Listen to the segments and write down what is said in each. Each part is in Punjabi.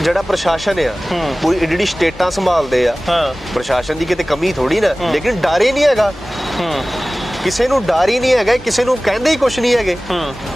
ਜਿਹੜਾ ਪ੍ਰਸ਼ਾਸਨ ਆ ਪੂਰੀ ਜਿਹੜੀ ਸਟੇਟਾਂ ਸੰਭਾਲਦੇ ਆ। ਪ੍ਰਸ਼ਾਸਨ ਦੀ ਕਿਤੇ ਕਮੀ ਥੋੜੀ ਨਾ ਲੇਕਿਨ ਡਰ ਹੀ ਨਹੀਂ ਹੈਗਾ। ਕਿਸੇ ਨੂੰ ਡਰ ਹੀ ਨਹੀਂ ਹੈਗਾ ਕਿਸੇ ਨੂੰ ਕਹਿੰਦੇ ਹੀ ਕੁਝ ਨਹੀਂ ਹੈਗੇ।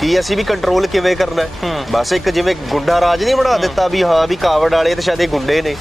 ਕਿ ਅਸੀਂ ਵੀ ਕੰਟਰੋਲ ਕਿਵੇਂ ਕਰਨਾ ਹੂੰ। ਬਸ ਇੱਕ ਜਿਵੇਂ ਗੁੰਡਾ ਰਾਜ ਨਹੀਂ ਬਣਾ ਦਿੱਤਾ ਵੀ ਹਾਂ ਵੀ ਕਾਵੜ ਵਾਲੇ ਤੇ ਸ਼ਾਇਦ ਇਹ ਗੁੰਡੇ ਨੇ।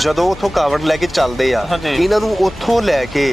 ਜਦੋਂ ਉਥੋਂ ਕਾਵੜ ਲੈ ਕੇ ਚੱਲਦੇ ਆ। ਇਹਨਾਂ ਨੂੰ ਉੱਥੋਂ ਲੈ ਕੇ।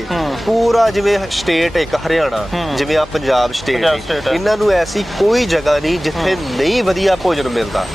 ਪੂਰਾ ਜਿਵੇਂ ਸਟੇਟ ਇੱਕ ਹਰਿਆਣਾ। ਜਿਵੇਂ ਆ ਪੰਜਾਬ ਸਟੇਟ। ਇਹਨਾਂ ਨੂੰ ਐਸੀ ਕੋਈ ਜਗ੍ਹਾ ਨਹੀਂ ਜਿੱਥੇ ਨਹੀਂ ਵਧੀਆ ਭੋਜਨ ਮਿਲਦਾ।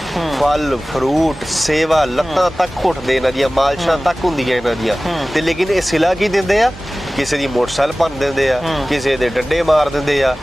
ਫਲ ਫਰੂਟ ਸੇਵਾ ਲੱਤਾਂ ਤੱਕ ਘੁੱਟਦੇ ਇਹਨਾਂ ਦੀਆਂ ਮਾਲਸ਼ਾਂ ਤੱਕ ਹੁੰਦੀਆਂ ਇਹਨਾਂ ਦੀਆਂ। ਤੇ ਲੇਕਿਨ ਇਹ ਸਿਲਾ ਕੀ ਦਿੰਦੇ ਆ ਕਿਸੇ ਦੀ ਮੋਟਰਸਾਈਕਲ ਭੰਨ ਦਿੰਦੇ ਆ। ਕਿਸੇ ਦੇ ਡੰਡੇ ਮਾਰ ਦਿੰਦੇ ਆ।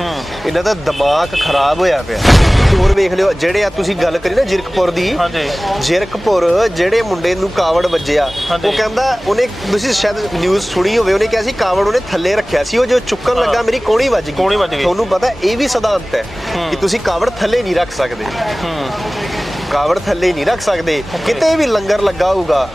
ਇਹਨਾਂ ਦਾ ਦਿਮਾਗ ਖਰਾਬ ਹੋਇਆ ਪਿਆ ਹੋਰ ਵੇਖ ਲਿਓ ਜਿਹੜੇ ਆ ਤੁਸੀਂ ਗੱਲ ਕਰੀ ਨਾ ਜਿਰਕਪੁਰ ਦੀ ਹਾਂਜੀ ਜਿਰਕਪੁਰ ਜਿਹੜੇ ਮੁੰਡੇ ਨੂੰ ਕਾਵੜ ਵੱਜਿਆ ਹਾਂਜੀ। ਉਹ ਕਹਿੰਦਾ ਉਹਨੇ ਤੁਸੀਂ ਸ਼ਾਇਦ ਨਿਊਜ਼ ਸੁਣੀ ਹੋਵੇ ਉਹਨੇ ਕਿਹਾ ਸੀ ਕਾਵੜ ਉਹਨੇ ਥੱਲੇ ਰੱਖਿਆ ਸੀ ਉਹ ਜੋ ਚੁੱਕਣ ਲੱਗਾ ਮੇਰੀ ਕੋਣੀ ਵੱਜ ਗਈ। ਕੋਹਣੀ ਵੱਜ ਗਈ। ਤੁਹਾਨੂੰ ਪਤਾ ਇਹ ਵੀ ਸਿਧਾਂਤ ਹੈ ਕਿ ਤੁਸੀਂ ਕਾਵੜ ਥੱਲੇ ਨਹੀਂ ਰੱਖ ਸਕਦੇ। ਕਾਵੜ ਥੱਲੇ ਨਹੀਂ ਰੱਖ ਸਕਦੇ। ਕਿਤੇ ਵੀ ਲੰਗਰ ਲੱਗਾ ਹੋਊਗਾ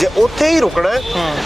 ਜੇ ਉੱਥੇ ਹੀ ਰੁਕਣਾ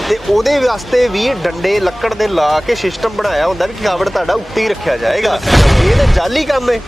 ਤੇ ਉਹਦੇ ਵਾਸਤੇ ਵੀ ਡੰਡੇ ਲੱਕੜ ਦੇ ਲਾ ਕੇ ਸਿਸਟਮ ਬਣਾਇਆ ਹੁੰਦਾ ਵੀ ਕਾਵੜ ਤੁਹਾਡਾ ਉੱਤੇ ਹੀ ਰੱਖਿਆ ਜਾਏਗਾ। ਇਹ ਤਾਂ ਜਾਲੀ ਕੰਮ ਹੈ।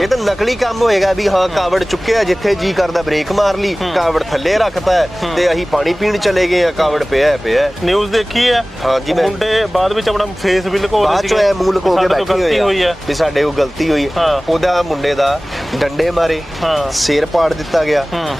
ਇਹ ਤਾਂ ਨਕਲੀ ਕੰਮ ਹੋਏਗਾ ਵੀ ਹਾਂ ਕਾਵੜ ਚੁੱਕਿਆ ਜਿੱਥੇ ਜੀ ਕਰਦਾ ਬ੍ਰੇਕ ਮਾਰ ਲਈ ਕਾਵੜ ਥੱਲੇ ਰੱਖਤਾ ਤੇ ਅਸੀਂ ਪਾਣੀ ਪੀਣ ਚਲੇ ਗਏ ਆ ਕਾਵੜ ਪਿਆ ਪਿਆ। ਨਿਊਜ਼ ਦੇਖੀ ਹੈ। ਹਾਂ ਜੀ, ਉਹ ਮੈਂ- ਮੁੰਡੇ ਬਾਅਦ ਵਿੱਚ ਆਪਣਾ ਫੇਸ ਵੀ ਲੁਕੋ ਬਾਅਦ ਚੋਂ ਮੂੰਹ ਲੁਕੋ ਕੇ ਤੋਂ ਬੈਠੀ ਗਲਤੀ ਹੋਈ ਹੈ। ਵੀ ਸਾਡੇ ਕੋਲ ਗਲਤੀ ਹੋਈ। ਉਹਦਾ ਮੁੰਡੇ ਦਾ ਡੰਡੇ ਮਾਰੇ ਹਾਂ। ਸਿਰ ਪਾੜ ਦਿੱਤਾ ਗਿਆ। ਹੂੰ।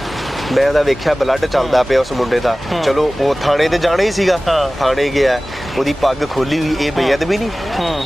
ਮੈਂ ਉਹਦਾ ਵੇਖਿਆ ਬਲੱਡ ਚੱਲਦਾ ਪਿਆ ਉਸ ਮੁੰਡੇ ਦਾ। ਚਲੋ ਉਹ ਥਾਣੇ ਤੇ ਜਾਣਾ ਹੀ ਸੀਗਾ। ਥਾਣੇ ਗਿਆ ਉਹਦੀ ਪੱਗ ਖੋਲੀ ਹੋਈ ਇਹ ਬੇਅਦਬੀ ਨਹੀਂ? ਹੂੰ।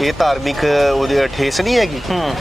ਇਹ ਧਾਰਮਿਕ ਉਹਦੇ ਠੇਸ ਨਹੀਂ ਹੈਗੀ। ਹੂੰ।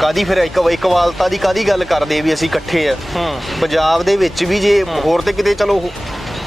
ਕਾਦੀ ਫਿਰ ਇੱਕ ਇਕਵਾਲਤਾ ਦੀ ਕਾਦੀ ਗੱਲ ਕਰਦੇ ਵੀ ਅਸੀਂ ਇਕੱਠੇ ਆ। ਹੂੰ। ਪੰਜਾਬ ਦੇ ਵਿੱਚ ਵੀ ਜੇ ਹੋਰ ਤੇ ਕਿਤੇ ਚਲੋ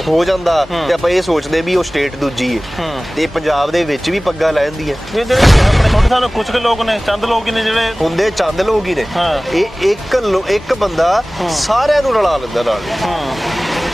ਹੋ- ਜਾਂਦਾ ਤੇ ਆਪਾਂ ਇਹ ਸੋਚਦੇ ਵੀ ਉਹ ਸਟੇਟ ਦੂਜੀ ਹੈ। ਤੇ ਪੰਜਾਬ ਦੇ ਵਿੱਚ ਵੀ ਪੱਗਾਂ ਲੈ ਜਾਂਦੀ ਹੈ ਇਹ ਜਿਹੜੇ ਆਪਣੇ ਛੋਟੇ ਸਾਨੂੰ ਕੁਝ ਕੁ ਲੋਕ ਨੇ ਚੰਦ ਲੋਕ ਹੀ ਨੇ ਜਿਹੜੇ ਹੁੰਦੇ ਚੰਦ ਲੋਕ ਹੀ ਨੇ। ਇਹ ਇੱਕ ਇੱਕ ਬੰਦਾ ਸਾਰਿਆਂ ਨੂੰ ਰਲਾ ਲੈਂਦਾ ਨਾਲ। ਹੂੰ।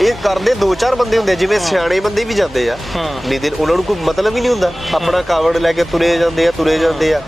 ਇਹ ਕਰਦੇ ਦੋ ਚਾਰ ਬੰਦੇ ਹੁੰਦੇ ਜਿਵੇਂ ਸਿਆਣੇ ਬੰਦੇ ਵੀ ਜਾਂਦੇ ਆ। ਨਹੀਂ ਤੇ ਉਹਨਾਂ ਨੂੰ ਕੋਈ ਮਤਲਬ ਹੀ ਨਹੀਂ ਹੁੰਦਾ। ਆਪਣਾ ਕਾਵੜ ਲੈ ਕੇ ਤੁਰੇ ਜਾਂਦੇ ਆ ਤੁਰੇ ਜਾਂਦੇ ਆ।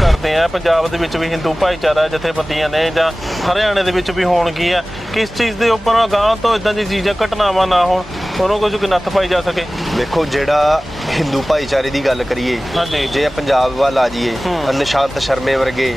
ਕਰਦੇ ਆ ਪੰਜਾਬ ਦੇ ਵਿੱਚ ਵੀ ਹਿੰਦੂ ਭਾਈਚਾਰਾ ਜਥੇਬੰਦੀਆਂ ਨੇ ਜਾਂ ਹਰਿਆਣੇ ਦੇ ਵਿੱਚ ਵੀ ਹੋਣਗੀਆਂ। ਕਿਸ ਚੀਜ਼ ਦੇ ਉੱਪਰ ਗਾਂ ਤੋਂ ਇਦਾਂ ਦੀ ਚੀਜ਼ਾਂ ਘਟਨਾਵਾਂ ਨਾ ਹੋਣ। ਉਹਨੂੰ ਕੁਝ ਨੱਥ ਪਾਈ ਜਾ ਸਕੇ ਵੇਖੋ ਜਿਹੜਾ ਹਿੰਦੂ ਭਾਈਚਾਰੇ ਦੀ ਗੱਲ ਕਰੀਏ ਹਾਂਜੀ। ਜੇ ਪੰਜਾਬ ਵੱਲ ਆ ਜਾਈਏ ਹੂੰ। ਨਿਸ਼ਾਂਤ ਸ਼ਰਮੇ ਵਰਗੇ।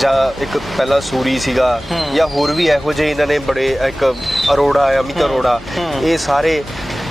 ਜਾਂ ਇੱਕ ਪਹਿਲਾਂ ਸੂਰੀ ਸੀਗਾ। ਜਾਂ ਹੋਰ ਵੀ ਇਹੋ ਜਿਹੇ ਇਹਨਾਂ ਨੇ ਬੜੇ ਇੱਕ ਅਰੋੜਾ ਅਮਿਤ ਅਰੋੜਾ। ਇਹ ਸਾਰੇ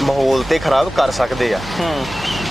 ਮਾਹੌਲ ਤੇ ਖਰਾਬ ਕਰ ਸਕਦੇ ਆ ਹੂੰ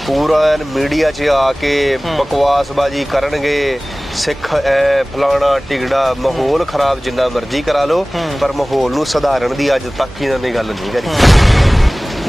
ਪੂਰਾ ਮੀਡੀਆ 'ਚ ਆ ਕੇ ਬਕਵਾਸਬਾਜੀ ਕਰਨਗੇ ਸਿੱਖ ਐ ਫਲਾਣਾ ਟਿਗੜਾ ਮਾਹੌਲ ਖਰਾਬ ਜਿੰਨਾ ਮਰਜ਼ੀ ਕਰਾ ਲਓ। ਪਰ ਮਾਹੌਲ ਨੂੰ ਸੁਧਾਰਨ ਦੀ ਅੱਜ ਤੱਕ ਇਹਨਾਂ ਨੇ ਗੱਲ ਨਹੀਂ ਕਰੀ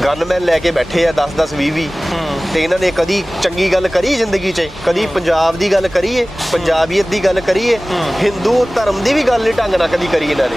ਗਨਮੈਨ ਲੈ ਕੇ ਬੈਠੇ ਆ 10 10 20 20 ਹੂੰ। ਤੇ ਇਹਨਾਂ ਨੇ ਕਦੀ ਚੰਗੀ ਗੱਲ ਕਰੀ ਜ਼ਿੰਦਗੀ 'ਚ? ਕਦੀ ਪੰਜਾਬ ਦੀ ਗੱਲ ਕਰੀਏ ਪੰਜਾਬੀਅਤ ਦੀ ਗੱਲ ਕਰੀਏ ਹਿੰਦੂ ਧਰਮ ਦੀ ਵੀ ਗੱਲ ਨਹੀਂ ਢੰਗ ਨਾਲ ਕਦੀ ਕਰੀ ਇਹਨਾਂ ਨੇ।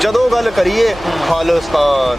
ਜਦੋਂ ਗੱਲ ਕਰੀਏ ਖਾਲਿਸਤਾਨ।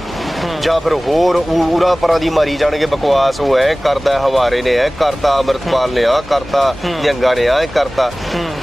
ਜਾਂ ਫਿਰ ਹੋਰ ਊਰਾ ਪਰਾਂ ਦੀ ਮਾਰੀ ਜਾਣਗੇ ਬਕਵਾਸ ਉਹ ਐ ਕਰਦਾ ਹਵਾਰੇ ਨੇ ਐ ਕਰਤਾ ਅਮਰਤਪਾਲ ਨੇ ਆ ਕਰਤਾ ਨਿਹੰਗਾ ਨੇ ਆ ਕਰਤਾ।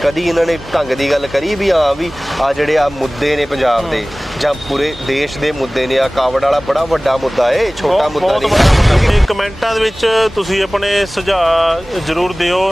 ਕਦੀ ਇਹਨਾਂ ਨੇ ਢੰਗ ਦੀ ਗੱਲ ਕਰੀ ਵੀ ਹਾਂ ਵੀ ਆ ਜਿਹੜੇ ਆ ਮੁੱਦੇ ਨੇ ਪੰਜਾਬ ਦੇ ਜਾਂ ਪੂਰੇ ਦੇਸ਼ ਦੇ ਮੁੱਦੇ ਨੇ ਆ ਕਾਵੜ ਵਾਲਾ ਬੜਾ ਵੱਡਾ ਮੁੱਦਾ ਏ ਛੋਟਾ ਮੁੱਦਾ ਨਹੀਂ। ਕਮੈਂਟਾਂ ਦੇ ਵਿੱਚ ਤੁਸੀਂ ਆਪਣੇ ਸੁਝਾਅ ਜ਼ਰੂਰ ਦਿਓ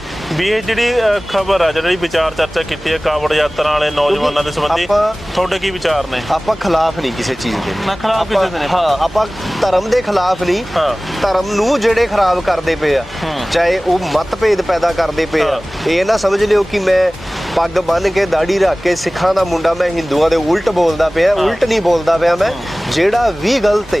ਵੀ ਇਹ ਜਿਹੜੀ ਖਬਰ ਆ ਜਿਹੜੀ ਵਿਚਾਰ ਚਰਚਾ ਕੀਤੀ ਹੈ ਕਾਵੜ ਯਾਤਰਾ ਵਾਲੇ ਨੌਜਵਾਨਾਂ ਦੇ ਸੰਬੰਧੀ ਤੁਹਾਡੇ ਕੀ ਵਿਚਾਰ ਨੇ? ਆਪਾਂ ਖਿਲਾਫ ਨਹੀਂ ਕਿਸੇ ਚੀਜ਼ ਦੇ। ਨਾ ਖਿਲਾਫ ਕਿਸੇ ਦੇ ਨਹੀਂ। ਹਾਂ ਆਪਾਂ ਧਰਮ ਦੇ ਖਿਲਾਫ ਨਹੀਂ ਹਾਂ। ਧਰਮ ਨੂੰ ਜਿਹੜੇ ਖਰਾਬ ਕਰਦੇ ਪਏ ਆ। ਚਾਹੇ ਉਹ ਮਤਭੇਦ ਪੈਦਾ ਕਰਦੇ ਪਏ ਆ। ਇਹ ਨਾ ਸਮਝ ਲਿਓ ਕਿ ਮੈਂ ਪੱਗ ਬੰਨ ਕੇ ਦਾੜੀ ਰੱਖ ਕੇ ਸਿੱਖਾਂ ਦਾ ਮੁੰਡਾ ਮੈਂ ਹਿੰਦੂਆਂ ਦੇ ਉਲਟ ਬੋਲਦਾ ਪਿਆ ਉਲਟ ਨਹੀਂ ਬੋਲਦਾ ਪਿਆ ਮੈਂ ਜਿਹੜਾ ਵੀ ਗਲਤ ਹੈ।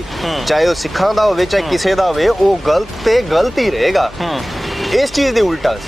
ਚਾਹੇ ਉਹ ਸਿੱਖਾਂ ਦਾ ਹੋਵੇ ਚਾਹੇ ਕਿਸੇ ਦਾ ਹੋਵੇ ਉਹ ਗਲਤ ਤੇ ਗਲਤ ਹੀ ਰਹੇਗਾ ਇਸ ਚੀਜ਼ ਦੇ ਉਲਟਾ।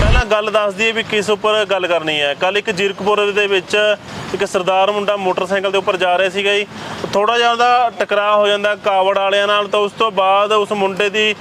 ਪਹਿਲਾਂ ਗੱਲ ਦੱਸ ਦਈਏ ਵੀ ਕਿਸ ਉੱਪਰ ਗੱਲ ਕਰਨੀ ਹੈ। ਕੱਲ ਇੱਕ ਜੀਰਕਪੁਰ ਦੇ ਵਿੱਚ ਇੱਕ ਸਰਦਾਰ ਮੁੰਡਾ ਮੋਟਰਸਾਈਕਲ ਦੇ ਉੱਪਰ ਜਾ ਰਿਹਾ ਸੀਗਾ ਜੀ। ਥੋੜਾ ਜਿਹਾ ਉਹਦਾ ਟਕਰਾਅ ਹੋ ਜਾਂਦਾ ਕਾਵੜ ਵਾਲਿਆਂ ਨਾਲ, ਤਾਂ ਉਸ ਤੋਂ ਬਾਅਦ ਉਸ ਮੁੰਡੇ ਦੀ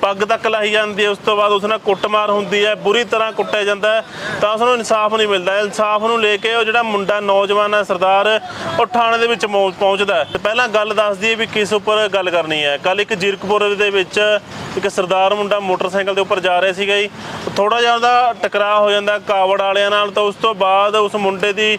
ਪੱਗ ਤੱਕ ਲਾਈ ਜਾਂਦੀ ਹੈ। ਉਸ ਤੋਂ ਬਾਅਦ ਉਸ ਨਾਲ ਕੁੱਟਮਾਰ ਹੁੰਦੀ ਹੈ, ਬੁਰੀ ਤਰ੍ਹਾਂ ਕੁੱਟਿਆ ਜਾਂਦਾ ਤਾਂ ਉਸ ਨੂੰ ਇਨਸਾਫ ਨਹੀਂ ਮਿਲਦਾ। ਇਨਸਾਫ ਨੂੰ ਲੈ ਕੇ ਉਹ ਜਿਹੜਾ ਮੁੰਡਾ ਨੌਜਵਾਨ ਹੈ, ਸਰਦਾਰ, ਉਹ ਥਾਣੇ ਦੇ ਵਿੱਚ ਮੌ- ਪਹੁੰਚਦਾ ਹੈ। ਪਹਿਲਾਂ ਗੱਲ ਦੱਸ ਦਈਏ ਵੀ ਕਿਸ ਉੱਪਰ ਗੱਲ ਕਰਨੀ ਹੈ। ਕੱਲ ਇੱਕ ਜੀਰਕਪੁਰ ਦੇ ਵਿੱਚ ਇੱਕ ਸਰਦਾਰ ਮੁੰਡਾ ਮੋਟਰਸਾਈਕਲ ਦੇ ਉੱਪਰ ਜਾ ਰਹੇ ਸੀਗੇ ਜੀ। ਥੋੜਾ ਜਿਹਾ ਉਹਦਾ ਟਕਰਾਅ ਹੋ ਜਾਂਦਾ ਕਾਵੜ ਵਾਲਿਆਂ ਨਾਲ ਤਾਂ ਉਸ ਤੋਂ ਬਾਅਦ ਉਸ ਮੁੰਡੇ ਦੀ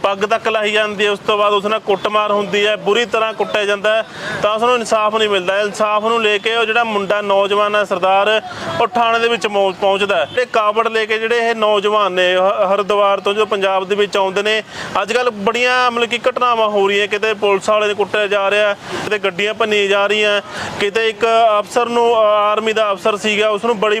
ਪੱਗ ਤੱਕ ਲਾਹੀ ਜਾਂਦੀ ਹੈ। ਉਸ ਤੋਂ ਬਾਅਦ ਉਸ ਨਾਲ ਕੁੱਟਮਾਰ ਹੁੰਦੀ ਹੈ, ਬੁਰੀ ਤਰ੍ਹਾਂ ਕੁੱਟਿਆ ਜਾਂਦਾ ਤਾਂ ਉਸ ਨੂੰ ਇਨਸਾਫ ਨਹੀਂ ਮਿਲਦਾ। ਇਨਸਾਫ ਨੂੰ ਲੈ ਕੇ ਉਹ ਜਿਹੜਾ ਮੁੰਡਾ ਨੌਜਵਾਨ ਹੈ, ਸਰਦਾਰ, ਉਹ ਥਾਣੇ ਦੇ ਵਿੱਚ ਮੌ- ਪਹੁੰਚਦਾ ਹੈ। ਇਹ ਕਾਵੜ ਲੈ ਕੇ ਜਿਹੜੇ ਇਹ ਨੌਜਵਾਨ ਨੇ, ਹ- ਹਰਿਦੁਆਰ ਤੋਂ ਜੋ ਪੰਜਾਬ ਦੇ ਵਿੱਚ ਆਉਂਦੇ ਨੇ ਅੱਜ ਕੱਲ ਬੜੀਆਂ ਮਤਲਬ ਕਿ ਘਟਨਾਵਾਂ ਹੋ ਰਹੀਆਂ। ਕਿਤੇ ਪੁਲਿਸ ਵਾਲੇ ਨੂੰ ਕੁੱਟਿਆ ਜਾ ਰਿਹਾ, ਕਿਤੇ ਗੱਡੀਆਂ ਭੰਨੀਆਂ ਜਾ ਰਹੀਆਂ, ਕਿਤੇ ਇੱਕ ਅਫਸਰ ਨੂੰ ਆਰਮੀ ਦਾ ਅਫਸਰ ਸੀਗਾ, ਉਸ ਨੂੰ ਬੜੀ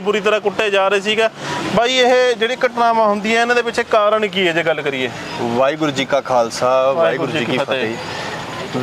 ਬੁਰੀ ਤਰ੍ਹਾਂ ਕੁੱਟੇ ਜਾ ਰਹੇ ਸੀਗਾ। ਬਾਈ ਇਹ ਜਿਹੜੀ ਘਟਨਾਵਾਂ ਹੁੰਦੀਆਂ ਇਹਨਾਂ ਦੇ ਪਿੱਛੇ ਕਾਰਨ ਕੀ ਹੈ ਜੇ ਗੱਲ ਕਰੀਏ? ਵਾਹਿਗੁਰੂ ਜੀ ਕਾ ਖਾਲਸਾ ਵਾਹਿਗੁਰੂ ਜੀ ਕੀ ਫਤਿਹ।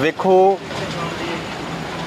ਵੇਖੋ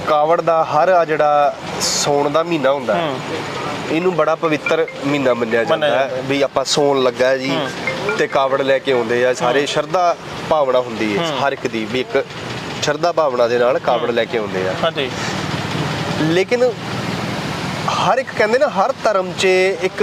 ਕਾਵੜ ਦਾ ਹਰ ਆ ਜਿਹੜਾ ਸੌਣ ਦਾ ਮਹੀਨਾ ਹੁੰਦਾ ਇਹਨੂੰ ਬੜਾ ਪਵਿੱਤਰ ਮਹੀਨਾ ਮੰਨਿਆ ਜਾਂਦਾ ਹੈ ਵੀ ਆਪਾਂ ਸੌਣ ਲੱਗਾ ਜੀ ਤੇ ਕਾਵੜ ਲੈ ਕੇ ਆਉਂਦੇ ਆ ਸਾਰੇ ਸ਼ਰਧਾ ਭਾਵਨਾ ਹੁੰਦੀ ਹੈ ਹਰ ਇੱਕ ਦੀ ਵੀ ਇੱਕ ਸ਼ਰਧਾ ਭਾਵਨਾ ਦੇ ਨਾਲ ਕਾਵੜ ਲੈ ਕੇ ਆਉਂਦੇ ਆ। ਹਾਂਜੀ। ਲੇਕਿਨ ਹਰ ਇੱਕ ਕਹਿੰਦੇ ਨਾ ਹਰ ਧਰਮ 'ਚ ਇੱਕ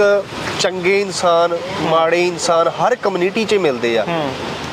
ਚੰਗੇ ਇਨਸਾਨ ਮਾੜੇ ਇਨਸਾਨ ਹਰ ਕਮਿਊਨਿਟੀ 'ਚ ਮਿਲਦੇ ਆ।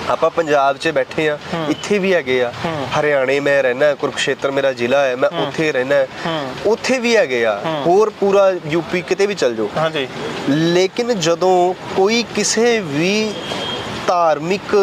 ਆਪਾਂ ਪੰਜਾਬ 'ਚ ਬੈਠੇ ਆ ਇੱਥੇ ਵੀ ਹੈਗੇ ਆ। ਹਰਿਆਣੇ ਮੈਂ ਰਹਿਣਾ ਕੁਰੂਕਸ਼ੇਤਰ ਮੇਰਾ ਜ਼ਿਲ੍ਹਾ ਹੈ ਮੈਂ ਉੱਥੇ ਰਹਿਣਾ ਉੱਥੇ ਵੀ ਹੈਗੇ ਆ। ਹੋਰ ਪੂਰਾ ਯੂਪੀ ਕਿਤੇ ਵੀ ਚਲ ਜਾਓ। ਹਾਂਜੀ। ਲੇਕਿਨ ਜਦੋਂ ਕੋਈ ਕਿਸੇ ਵੀ ਧਾਰਮਿਕ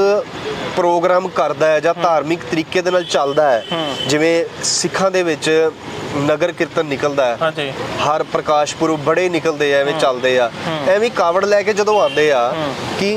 ਪ੍ਰੋਗਰਾਮ ਕਰਦਾ ਹੈ ਜਾਂ ਧਾਰਮਿਕ ਤਰੀਕੇ ਦੇ ਨਾਲ ਚੱਲਦਾ ਹੈ। ਜਿਵੇਂ ਸਿੱਖਾਂ ਦੇ ਵਿੱਚ ਨਗਰ ਕੀਰਤਨ ਨਿਕਲਦਾ ਹੈ। ਹਾਂਜੀ। ਹਰ ਪ੍ਰਕਾਸ਼ ਪੁਰਬ ਬੜੇ ਨਿਕਲਦੇ ਆ ਐਵੇਂ ਚੱਲਦੇ ਆ। ਐਵੇਂ ਕਾਵੜ ਲੈ ਕੇ ਜਦੋਂ ਆਉਂਦੇ ਆ ਕਿ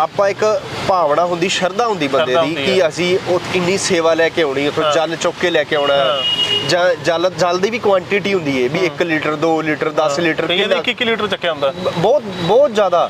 ਆਪਾਂ ਇੱਕ ਭਾਵਨਾ ਹੁੰਦੀ ਸ਼ਰਧਾ ਹੁੰਦੀ ਬੰਦੇ ਸ਼ਰਧਾ ਦੀ ਹੁੰਦੀ ਕਿ। ਅਸੀਂ ਉਹ ਇੰਨੀ ਸੇਵਾ ਲੈ ਕੇ ਆਉਣੀ ਉੱਥੋਂ ਜਲ ਚੁੱਕ ਕੇ ਲੈ ਕੇ ਆਉਣਾ। ਜਾਂ ਜਲ ਜਲ ਦੀ ਵੀ ਕੁਆਂਟੀਟੀ ਹੁੰਦੀ ਹੈ ਵੀ 1 ਲੀਟਰ 2 ਲੀਟਰ 10 ਲੀਟਰ ਕਿੰਨਾ ਦੇ 1 ਲੀਟਰ ਚੱਕਿਆ ਹੁੰਦਾ। ਬਹੁਤ ਬਹੁਤ ਜ਼ਿਆਦਾ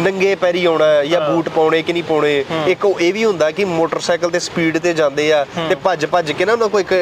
ਨੰਗੇ ਪੈਰੀ ਆਉਣਾ ਜਾਂ ਬੂਟ ਪਾਉਣੇ ਕਿ ਨਹੀਂ ਪਾਉਣੇ। ਇੱਕ ਉਹ ਇਹ ਵੀ ਹੁੰਦਾ ਕਿ ਮੋਟਰਸਾਈਕਲ ਤੇ ਸਪੀਡ ਤੇ ਜਾਂਦੇ ਆ ਤੇ ਭੱਜ ਭੱਜ ਕੇ ਨਾ ਉਹਨਾਂ ਕੋਈ ਇੱਕ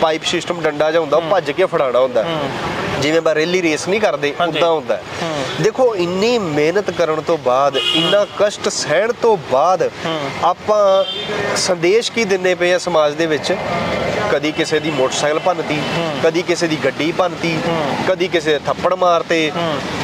ਪਾਈਪ ਸਿਸਟਮ ਡੰਡਾ ਜਿਹਾ ਹੁੰਦਾ ਉਹ ਭੱਜ ਕੇ ਫੜਾਉਣਾ ਹੁੰਦਾ। ਜਿਵੇਂ ਬਾ ਰੈਲੀ ਰੇਸ ਨਹੀਂ ਕਰਦੇ। ਉਦਾਂ ਹੁੰਦਾ ਹੈ। ਦੇਖੋ ਇੰਨੀ ਮਿਹਨਤ ਕਰਨ ਤੋਂ ਬਾਅਦ ਇੰਨਾ ਕਸ਼ਟ ਸਹਿਣ ਤੋਂ ਬਾਅਦ ਆਪਾਂ ਸੰਦੇਸ਼ ਕੀ ਦਿੰਨੇ ਪਏ ਆ ਸਮਾਜ ਦੇ ਵਿੱਚ ਕਦੀ ਕਿਸੇ ਦੀ ਮੋਟਰਸਾਈਕਲ ਭੰਨਤੀ, ਕਦੀ ਕਿਸੇ ਦੀ ਗੱਡੀ ਭੰਨਤੀ, ਕਦੀ ਕਿਸੇ ਦੇ ਥੱਪੜ ਮਾਰਤੇ,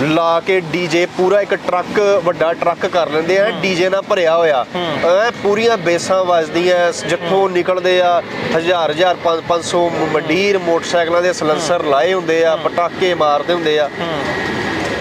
ਲਾ ਕੇ ਡੀਜੇ ਪੂਰਾ ਇੱਕ ਟਰੱਕ, ਵੱਡਾ ਟਰੱਕ ਕਰ ਲੈਂਦੇ ਆ, ਡੀਜੇ ਨਾਲ ਭਰਿਆ ਹੋਇਆ। ਐ ਪੂਰੀਆਂ ਬੇਸਾਂ ਵੱਜਦੀਆਂ ਜਿੱਥੋਂ ਨਿਕਲਦੇ ਆ, ਹਜ਼ਾਰ ਹਜ਼ਾਰ 500 ਮੰਡੀਰ ਮੋਟਰਸਾਈਕਲਾਂ ਦੇ ਸਲੈਂਸਰ ਲਾਏ ਹੁੰਦੇ ਆ, ਪਟਾਕੇ ਮਾਰਦੇ ਹੁੰਦੇ ਆ।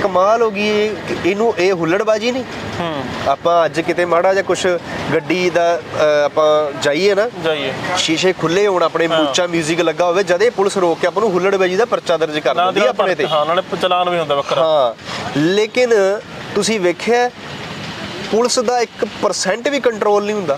ਕਮਾਲ ਹੋ ਗਈ ਇਹ- ਇਹਨੂੰ ਇਹ ਹੁੱਲੜਬਾਜੀ ਨਹੀਂ। ਹੂੰ। ਆਪਾਂ ਅੱਜ ਕਿਤੇ ਮਾੜਾ ਜਿਹਾ ਕੁਝ ਗੱਡੀ ਦਾ ਅ, ਆਪਾਂ ਜਾਈਏ ਨਾ। ਜਾਈਏ। ਸ਼ੀਸ਼ੇ ਖੁੱਲੇ ਹੋਣ ਆਪਣੇ ਉੱਚਾ 뮤직 ਲੱਗਾ ਹੋਵੇ ਜਦੇ ਪੁਲਿਸ ਰੋਕ ਕੇ ਆਪਾਂ ਨੂੰ ਹੁੱਲੜਬਾਜੀ ਦਾ ਪਰਚਾ ਦਰਜ ਕਰ ਦਿੰਦੀ ਆ ਆਪਣੇ ਤੇ। ਹਾਂ ਨਾਲੇ ਚਲਾਨ ਵੀ ਹੁੰਦਾ ਵੱਖਰਾ। ਹਾਂ ਲੇਕਿਨ ਤੁਸੀਂ ਵੇਖਿਆ ਪੁਲਿਸ ਦਾ 1% ਵੀ ਕੰਟਰੋਲ ਨਹੀਂ ਹੁੰਦਾ।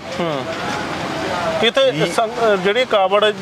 ਇੱਥੇ ਸੰਗ- ਅਹ ਜਿਹੜੀ ਕਾਵੜ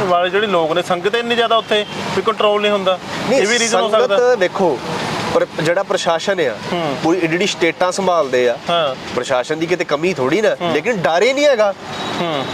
ਵਾਲੇ ਜਿਹੜੇ ਲੋਕ ਨੇ ਸੰਗਤ ਇੰਨੀ ਜ਼ਿਆਦਾ ਉੱਥੇ ਵੀ ਕੰਟਰੋਲ ਨਹੀਂ ਹੁੰਦਾ। ਇਹ ਵੀ ਰੀਜ਼ਨ ਹੋ ਸਕਦਾ। ਸੰਗਤ ਦੇਖੋ ਪਰ ਜਿਹੜਾ ਪ੍ਰਸ਼ਾਸਨ ਆ ਪੂਰੀ ਜਿਹੜੀ ਸਟੇਟਾਂ ਸੰਭਾਲਦੇ ਆ ਹਾਂ। ਪ੍ਰਸ਼ਾਸਨ ਦੀ ਕਿਤੇ ਕਮੀ ਥੋੜੀ ਨਾ ਲੇਕਿਨ ਡਰ ਹੀ ਨਹੀਂ ਹੈਗਾ। ਹੂੰ।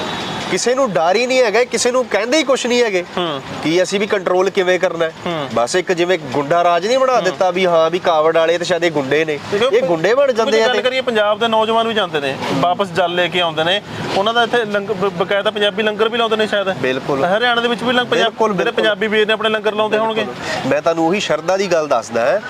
ਕਿਸੇ ਨੂੰ ਡਰ ਹੀ ਨਹੀਂ ਹੈਗਾ ਕਿਸੇ ਨੂੰ ਕਹਿੰਦੇ ਹੀ ਕੁਝ ਨਹੀਂ ਹੈਗੇ। ਹੂੰ। ਕਿ ਅਸੀਂ ਵੀ ਕੰਟਰੋਲ ਕਿਵੇਂ ਕਰਨਾ ਬਸ ਇੱਕ ਜਿਵੇਂ ਗੁੰਡਾ ਰਾਜ ਨਹੀਂ ਬਣਾ ਦਿੱਤਾ ਵੀ ਹਾਂ ਵੀ ਕਾਵੜ ਵਾਲੇ ਤੇ ਸ਼ਾਇਦ ਇਹ ਗੁੰਡੇ ਨੇ। ਇਹ ਗੁੰਡੇ ਬਣ ਜਾਂਦੇ ਆ ਗੱਲ ਕਰੀਏ ਪੰਜਾਬ ਦੇ ਨੌਜਵਾਨ ਵੀ ਜਾਂਦੇ ਨੇ ਵਾਪਸ ਜਲ ਲੈ ਕੇ ਆਉਂਦੇ ਨੇ। ਉਹਨਾਂ ਦਾ ਇੱਥੇ ਲੰਗਰ ਬਕਾਇਦਾ ਪੰਜਾਬੀ ਲੰਗਰ ਵੀ ਲਾਉਂਦੇ ਨੇ ਸ਼ਾਇਦ। ਬਿਲਕੁਲ। ਹਰਿਆਣਾ ਦੇ ਵਿੱਚ ਵੀ ਲੰਗ ਪੰਜਾਬ ਵੀਰ ਨੇ ਆਪਣੇ ਲੰਗਰ ਲਾਉਂਦੇ ਹੋਣਗੇ। ਮੈਂ ਤੁਹਾਨੂੰ ਉਹੀ ਸ਼ਰਧਾ ਦੀ ਗੱਲ ਦੱਸਦਾ ਹੈ।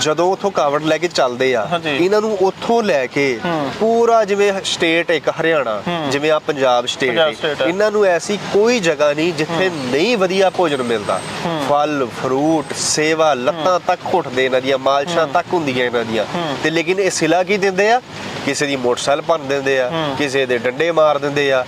ਜਦੋਂ ਉੱਥੋਂ ਕਾਵੜ ਲੈ ਕੇ ਚੱਲਦੇ ਆ। ਇਹਨਾਂ ਨੂੰ ਉੱਥੋਂ ਲੈ ਕੇ ਪੂਰਾ ਜਿਵੇਂ ਸਟੇਟ ਇੱਕ ਹਰਿਆਣਾ ਜਿਵੇਂ ਆ ਪੰਜਾਬ ਸਟੇਟ ਪੰਜਾਬ ਹੈ। ਇਹਨਾਂ ਨੂੰ ਐਸੀ ਕੋਈ ਜਗ੍ਹਾ ਨਹੀਂ ਜਿੱਥੇ ਨਹੀਂ ਵਧੀਆ ਭੋਜਨ ਮਿਲਦਾ। ਫਲ ਫਰੂਟ ਸੇਵਾ ਲੱਤਾਂ ਤੱਕ ਘੁੱਟਦੇ ਇਹਨਾਂ ਦੀਆਂ ਮਾਲਸ਼ਾਂ ਤੱਕ ਹੁੰਦੀਆਂ ਇਹਨਾਂ ਦੀਆਂ। ਤੇ ਲੇਕਿਨ ਇਹ ਸਿਲਾ ਕੀ ਦਿੰਦੇ ਆ? ਕਿਸੇ ਦੀ ਮੋਟਰਸਾਈਕਲ ਭੰਨ ਦਿੰਦੇ ਆ ਕਿਸੇ ਦੇ ਡੰਡੇ ਮਾਰ ਦਿੰਦੇ ਆ।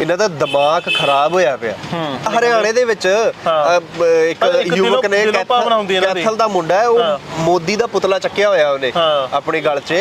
ਇਹਨਾਂ ਦਾ ਦਿਮਾਗ ਖਰਾਬ ਹੋਇਆ ਪਿਆ। ਹਰਿਆਣੇ ਦੇ ਵਿੱਚ ਇੱਕ ਯੁਵਕ ਨੇ। ਕੈਥਲ ਦਾ ਮੁੰਡਾ ਹੈ। ਉਹ ਮੋਦੀ ਦਾ ਪੁਤਲਾ ਚੱਕਿਆ ਹੋਇਆ ਉਹਨੇ। ਆਪਣੇ ਗਲ 'ਚ।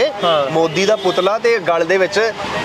ਮੋਦੀ ਦਾ ਪੁਤਲਾ ਤੇ ਗਲ ਦੇ ਵਿੱਚ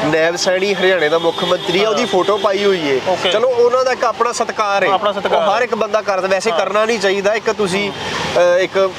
ਨੈਬ ਸੈਣੀ ਹਰਿਆਣੇ ਦਾ ਮੁੱਖ ਮੰਤਰੀ ਹੈ। ਉਹਦੀ ਫੋਟੋ ਪਾਈ ਹੋਈ ਏ। ਚਲੋ ਉਹਨਾਂ ਦਾ ਇੱਕ ਆਪਣਾ ਸਤਿਕਾਰ ਹੈ ਹਰ ਇੱਕ ਬੰਦਾ ਕਰਦਾ ਵੈਸੇ ਕਰਨਾ ਨਹੀਂ ਚਾਹੀਦਾ। ਇੱਕ ਤੁਸੀਂ ਇੱਕ ਆ-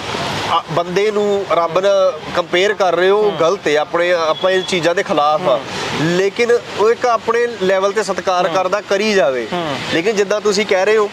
ਬੰਦੇ ਨੂੰ ਰੱਬ ਨਾਲ ਕੰਪੇਅਰ ਕਰ ਰਹੇ ਹੋ ਗਲਤ ਹੈ ਆਪਣੇ ਆਪਾਂ ਇਹ ਚੀਜ਼ਾਂ ਦੇ ਖਿਲਾਫ ਆ। ਲੇਕਿਨ ਉਹ ਇੱਕ ਆਪਣੇ ਲੈਵਲ ਤੇ ਸਤਿਕਾਰ ਕਰਦਾ ਕਰੀ ਜਾਵੇ। ਲੇਕਿਨ ਜਿੱਦਾਂ ਤੁਸੀਂ ਕਹਿ ਰਹੇ ਹੋ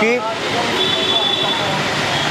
ਕਿ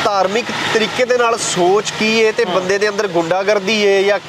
ਧਾਰਮਿਕ ਤਰੀਕੇ ਦੇ ਨਾਲ ਸੋਚ ਕੀ ਏ ਤੇ ਬੰਦੇ ਦੇ ਅੰਦਰ ਗੁੰਡਾਗਰਦੀ ਏ ਜਾਂ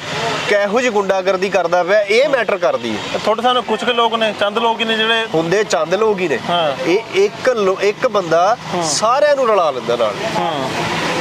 ਕਿਹੋ ਜਿਹੀ ਗੁੰਡਾਗਰਦੀ ਕਰਦਾ ਪਿਆ ਇਹ ਮੈਟਰ ਕਰਦੀ ਏ ਥੋੜੇ ਸਾਨੂੰ ਕੁਝ ਕੁ ਲੋਕ ਨੇ ਚੰਦ ਲੋਕ ਹੀ ਨੇ ਜਿਹੜੇ ਹੁੰਦੇ ਚੰਦ ਲੋਕ ਹੀ ਨੇ। ਇਹ ਇੱਕ ਇੱਕ ਬੰਦਾ ਸਾਰਿਆਂ ਨੂੰ ਰਲਾ ਲੈਂਦਾ ਨਾਲ।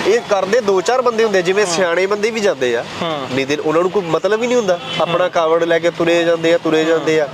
ਇਹ ਕਰਦੇ ਦੋ ਚਾਰ ਬੰਦੇ ਹੁੰਦੇ ਜਿਵੇਂ ਸਿਆਣੇ ਬੰਦੇ ਵੀ ਜਾਂਦੇ ਆ। ਨਹੀਂ ਤੇ ਉਹਨਾਂ ਨੂੰ ਕੋਈ ਮਤਲਬ ਹੀ ਨਹੀਂ ਹੁੰਦਾ। ਆਪਣਾ ਕਾਵੜ ਲੈ ਕੇ ਤੁਰੇ ਜਾਂਦੇ ਆ ਤੁਰੇ ਜਾਂਦੇ ਆ।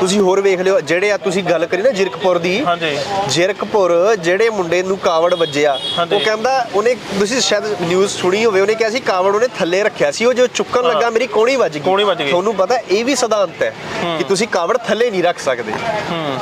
ਤੁਸੀਂ ਹੋਰ ਵੇਖ ਲਿਓ ਜਿਹੜੇ ਆ ਤੁਸੀਂ ਗੱਲ ਕਰੀ ਨਾ ਜਿਰਕਪੁਰ ਦੀ। ਹਾਂਜੀ। ਜਿਰਕਪੁਰ ਜਿਹੜੇ ਮੁੰਡੇ ਨੂੰ ਕਾਵੜ ਵੱਜਿਆ। ਉਹ ਕਹਿੰਦਾ ਉਹਨੇ ਤੁਸੀਂ ਸ਼ਾਇਦ ਨਿਊਜ਼ ਸੁਣੀ ਹੋਵੇ ਉਹਨੇ ਕਿਹਾ ਸੀ ਕਾਵੜ ਉਹਨੇ ਥੱਲੇ ਰੱਖਿਆ ਸੀ ਉਹ ਜੋ ਚੁੱਕਣ ਲੱਗਾ ਮੇਰੀ ਕੋਣੀ ਵੱਜ ਗਈ। ਕੋਹਣੀ ਵੱਜ ਗਈ। ਤੁਹਾਨੂੰ ਪਤਾ ਇਹ ਵੀ ਸਿਧਾਂਤ ਹੈ ਕਿ ਤੁਸੀਂ ਕਾਵੜ ਥੱਲੇ ਨਹੀਂ ਰੱਖ ਸਕਦੇ। ਹੂੰ।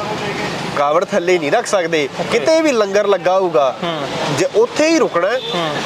ਕਾਵੜ ਥੱਲੇ ਨਹੀਂ ਰੱਖ ਸਕਦੇ ਕਿਤੇ ਵੀ ਲੰਗਰ ਲੱਗਾ ਹੋਊਗਾ ਜੇ ਉੱਥੇ ਹੀ ਰੁਕਣਾ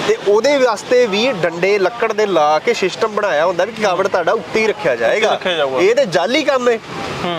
ਤੇ ਉਹਦੇ ਵਾਸਤੇ ਵੀ ਡੰਡੇ ਲੱਕੜ ਦੇ ਲਾ ਕੇ ਸਿਸਟਮ ਬਣਾਇਆ ਹੁੰਦਾ ਵੀ ਕਾਵੜ ਤੁਹਾਡਾ ਉੱਤੇ ਹੀ ਰੱਖਿਆ ਜਾਏਗਾ। ਇਹ ਤੇ ਜਾਲੀ ਕੰਮ ਹੈ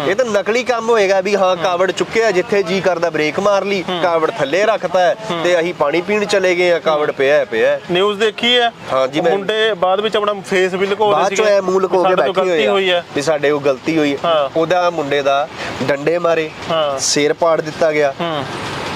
ਇਹ ਤਾਂ ਨਕਲੀ ਕੰਮ ਹੋਏਗਾ ਵੀ ਹਾਂ ਕਾਵੜ ਚੁੱਕਿਆ ਜਿੱਥੇ ਜੀ ਕਰਦਾ ਬ੍ਰੇਕ ਮਾਰ ਲਈ ਕਾਵੜ ਥੱਲੇ ਰੱਖਤਾ ਤੇ ਅਸੀਂ ਪਾਣੀ ਪੀਣ ਚਲੇ ਗਏ ਆ ਕਾਵੜ ਪਿਆ ਪਿਆ। ਨਿਊਜ਼ ਦੇਖੀ ਹੈ ਹਾਂ ਜੀ, ਮੁੰਡੇ ਬਾਅਦ ਵਿੱਚ ਆਪਣਾ ਫੇਸ ਵੀ ਲੁਕੋ ਬਾਅਦ ਚੋਂ ਮੂੰਹ ਲੁਕੋ ਕੇ ਬੈਠੇ ਹੋਏ ਹੋਈ ਆ ਹੈ ਵੀ ਸਾਡੇ ਉਹ ਗਲਤੀ ਹੋਈ ਹਾਂ। ਉਹਦਾ ਮੁੰਡੇ ਦਾ ਡੰਡੇ ਮਾਰੇ ਹਾਂ। ਸਿਰ ਪਾੜ ਦਿੱਤਾ ਗਿਆ। ਹੂੰ।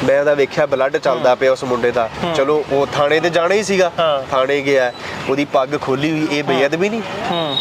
ਮੈਂ ਉਹਦਾ ਵੇਖਿਆ ਬਲੱਡ ਚੱਲਦਾ ਪਿਆ ਉਸ ਮੁੰਡੇ ਦਾ। ਚਲੋ ਉਹ ਥਾਣੇ ਤੇ ਜਾਣਾ ਹੀ ਸੀਗਾ। ਥਾਣੇ ਗਿਆ ਉਹਦੀ ਪੱਗ ਖੋਲੀ ਹੋਈ ਇਹ ਬੇਅਦਬੀ ਨਹੀਂ। ਹੂੰ।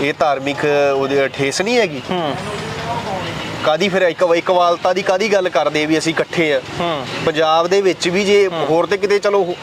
ਇਹ ਧਾਰਮਿਕ ਉਹਦੀ ਠੇਸ ਨਹੀਂ ਹੈਗੀ। ਹੂੰ। ਕਾਦੀ ਫਿਰ ਇੱਕ ਇਕਵਾਲਤਾ ਦੀ ਕਾਦੀ ਗੱਲ ਕਰਦੇ ਵੀ ਅਸੀਂ ਇਕੱਠੇ ਆ। ਹੂੰ। ਪੰਜਾਬ ਦੇ ਵਿੱਚ ਵੀ ਜੇ ਹੋਰ ਤੇ ਕਿਤੇ ਚਲੋ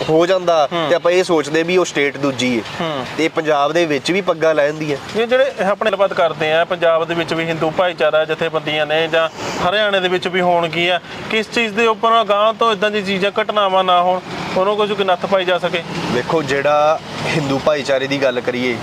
ਹੋ- ਹੋ ਜਾਂਦਾ ਤੇ ਆਪਾਂ ਇਹ ਸੋਚਦੇ ਵੀ ਉਹ ਸਟੇਟ ਦੂਜੀ ਹੈ ਹੂੰ। ਤੇ ਪੰਜਾਬ ਦੇ ਵਿੱਚ ਵੀ ਪੱਗਾਂ ਲੈ ਜਾਂਦੀਆਂ ਇਹ ਜਿਹੜੇ ਆਪਣੇ ਗੱਲਬਾਤ ਕਰਦੇ ਆ ਪੰਜਾਬ ਦੇ ਵਿੱਚ ਵੀ ਹਿੰਦੂ ਭਾਈਚਾਰਾ ਜਥੇਬੰਦੀਆਂ ਨੇ ਜਾਂ ਹਰਿਆਣੇ ਦੇ ਵਿੱਚ ਵੀ ਹੋਣਗੀਆਂ ਕਿਸ ਚੀਜ਼ ਦੇ ਉੱਪਰ ਗਾਂ ਤੋਂ ਇਦਾਂ ਦੀ ਚੀਜ਼ਾਂ ਘਟਨਾਵਾਂ ਨਾ ਹੋਣ ਉਹਨੂੰ ਕੁਝ ਨੱਥ ਪਾਈ ਜਾ ਸਕੇ ਵੇਖੋ ਜਿਹੜਾ ਹਿੰਦੂ ਭਾਈਚਾਰੇ ਦੀ ਗੱਲ ਕਰੀਏ।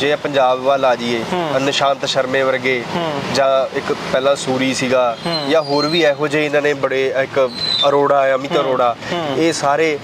ਜੇ ਪੰਜਾਬ ਵੱਲ ਆ ਜਾਈਏ ਹੂੰ। ਨਿਸ਼ਾਂਤ ਸ਼ਰਮੇ ਵਰਗੇ ਹੂੰ। ਜਾਂ ਇੱਕ ਪਹਿਲਾਂ ਸੂਰੀ ਸੀਗਾ ਹੂੰ। ਜਾਂ ਹੋਰ ਵੀ ਇਹੋ ਜਿਹੇ ਇਹਨਾਂ ਨੇ ਬੜੇ ਇੱਕ ਅਰੋੜਾ ਅਮਿਤ ਅਰੋੜਾ ਹੂੰ। ਇਹ ਸਾਰੇ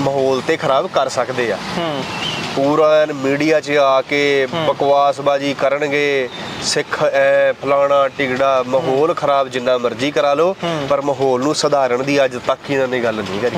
ਮਾਹੌਲ ਤੇ ਖਰਾਬ ਕਰ ਸਕਦੇ ਆ। ਹੂੰ। ਪੂਰਾ ਮੀਡੀਆ 'ਚ ਆ ਕੇ ਬਕਵਾਸਬਾਜੀ ਕਰਨਗੇ ਸਿੱਖ ਐ ਫਲਾਣਾ ਟਿਗੜਾ ਮਾਹੌਲ ਖਰਾਬ ਜਿੰਨਾ ਮਰਜ਼ੀ ਕਰਾ ਲਓ। ਪਰ ਮਾਹੌਲ ਨੂੰ ਸੁਧਾਰਨ ਦੀ ਅੱਜ ਤੱਕ ਇਹਨਾਂ ਨੇ ਗੱਲ ਨਹੀਂ ਕਰੀ।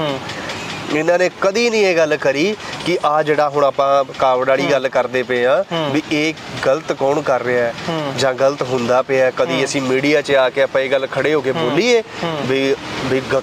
ਇਹਨਾਂ ਨੇ ਕਦੀ ਨਹੀਂ ਇਹ ਗੱਲ ਕਰੀ ਕਿ ਆ ਜਿਹੜਾ ਹੁਣ ਆਪਾਂ ਕਾਵੜ ਵਾਲੀ ਗੱਲ ਕਰਦੇ ਪਏ ਆ। ਵੀ ਇਹ ਗਲਤ ਕੌਣ ਕਰ ਰਿਹਾ ਹੈ। ਜਾਂ ਗਲਤ ਹੁੰਦਾ ਪਿਆ। ਕਦੀ ਅਸੀਂ ਮੀਡੀਆ 'ਚ ਆ ਕੇ ਆਪਾਂ ਇਹ ਗੱਲ ਖੜੇ ਹੋ ਕੇ ਬੋਲੀਏ। ਵੀ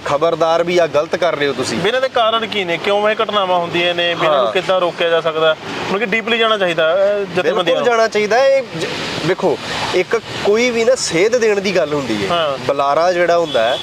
ਖਬਰਦਾਰ ਵੀ ਆ ਗਲਤ ਕਰ ਰਹੇ ਹੋ ਤੁਸੀਂ ਇਹਨਾਂ ਦੇ ਕਾਰਨ ਕੀ ਨੇ ਕਿਉਂ ਇਹ ਘਟਨਾਵਾਂ ਹੁੰਦੀਆਂ ਨੇ ਇਹਨਾਂ ਨੂੰ। ਕਿੱਦਾਂ ਰੋਕਿਆ ਜਾ ਸਕਦਾ ਮਤਲਬ ਕਿ ਡੀਪਲੀ ਜਾਣਾ ਚਾਹੀਦਾ ਜਥੇਬੰਦੀਆਂ ਨੂੰ ਜਾਣਾ ਚਾਹੀਦਾ ਹੈ ਜ- ਵੇਖੋ ਇੱਕ ਕੋਈ ਵੀ ਨਾ ਸੇਧ ਦੇਣ ਦੀ ਗੱਲ ਹੁੰਦੀ ਹੈ। ਬੁਲਾਰਾ ਜਿਹੜਾ ਹੁੰਦਾ ਹੈ।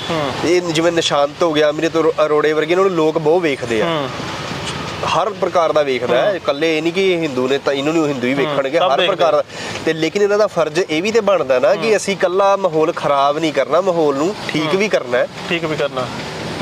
ਇਹ ਜਿਵੇਂ ਨਿਸ਼ਾਂਤ ਹੋ ਗਿਆ ਮੇਰੇ ਤੋਂ ਅਰੋੜੇ ਵਰਗੇ ਇਹਨਾਂ ਨੂੰ ਲੋਕ ਬਹੁਤ ਵੇਖਦੇ ਆ। ਹਰ ਪ੍ਰਕਾਰ ਦਾ ਵੇਖਦਾ ਹੈ। ਇਕੱਲੇ ਇਹ ਨਹੀਂ ਕਿ ਹਿੰਦੂ ਨੇ ਤਾਂ ਇਹਨੂੰ ਨਹੀਂ ਹਿੰਦੂ ਹੀ ਵੇਖਣਗੇ ਹਰ ਪ੍ਰਕਾਰ ਦਾ ਤੇ ਲੇਕਿਨ ਇਹਨਾਂ ਦਾ ਫਰਜ਼ ਇਹ ਵੀ ਤੇ ਬਣਦਾ ਨਾ ਕਿ ਅਸੀਂ ਇਕੱਲਾ ਮਾਹੌਲ ਖਰਾਬ ਨਹੀਂ ਕਰਨਾ ਮਾਹੌਲ ਨੂੰ ਠੀਕ ਵੀ ਕਰਨਾ ਹੈ। ਠੀਕ ਵੀ ਕਰਨਾ।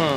ਹੂੰ।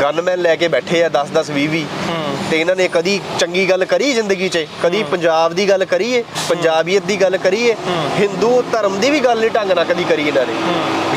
ਗਨਮੈਨ ਲੈ ਕੇ ਬੈਠੇ ਆ 10 10 20 20 ਹੂੰ। ਤੇ ਇਹਨਾਂ ਨੇ ਕਦੀ ਚੰਗੀ ਗੱਲ ਕਰੀ ਜ਼ਿੰਦਗੀ 'ਚ? ਕਦੀ ਪੰਜਾਬ ਦੀ ਗੱਲ ਕਰੀਏ ਪੰਜਾਬੀਅਤ ਦੀ ਗੱਲ ਕਰੀਏ? ਹਿੰਦੂ ਧਰਮ ਦੀ ਵੀ ਗੱਲ ਨਹੀਂ ਢੰਗ ਨਾਲ ਕਦੀ ਕਰੀ ਇਹਨਾਂ ਨੇ।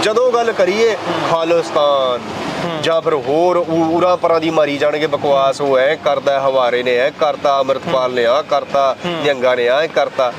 ਜਦੋਂ ਗੱਲ ਕਰੀਏ ਖਾਲਿਸਤਾਨ। ਜਾਂ ਫਿਰ ਹੋਰ ਉਰਾਂ ਪਰਾਂ ਦੀ ਮਾਰੀ ਜਾਣਗੇ ਬਕਵਾਸ ਉਹ ਐ ਕਰਦਾ ਹਵਾਰੇ ਨੇ ਐ ਕਰਤਾ ਅਮਰਤਪਾਲ ਨੇ ਆ ਕਰਤਾ ਨਿਹੰਗਾ ਨੇ ਆ ਕਰਤਾ